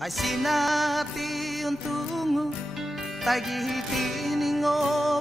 ai sinati ti untungu tagi tini ngo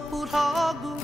puthogu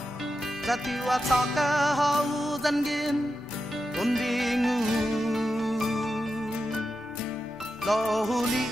jatiwa chaka hau zangin undingu lohuli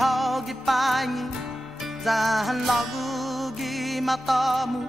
hau gi pani zahan lagu gi matamu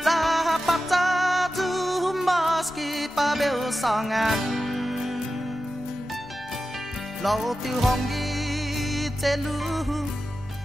Zapata tu maski pabeu sangan Lo tiêu hong gi te lu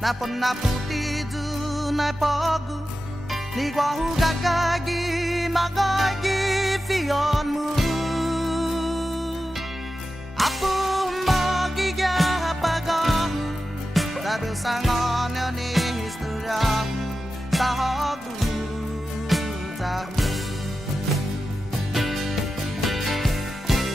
Na pon na puti du na pogu, Ni gua hu ga ga gi, ma ga gi fion mu. Apu ma gi ga pa ga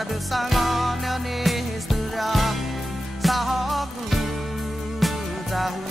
Sabi sa ngon ni historia sa hogu tahu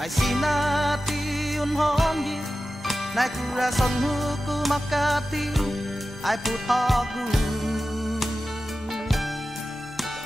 Ai sinati un hongi Nai kura son huku makati Ai put hogu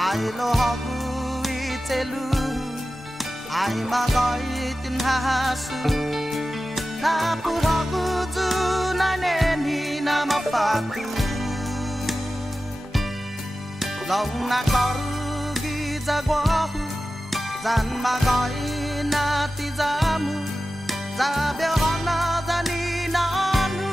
Ai lo hogu itelu Ai magoi tin ha ha su, na neni na mapatu Lòng na koru ghi ra quá, magoi mà gọi.